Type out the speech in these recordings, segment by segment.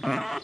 Mm.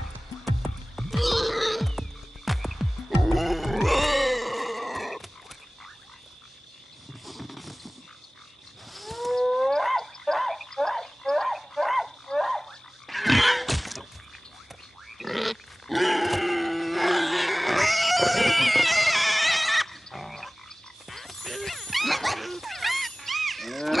Yeah.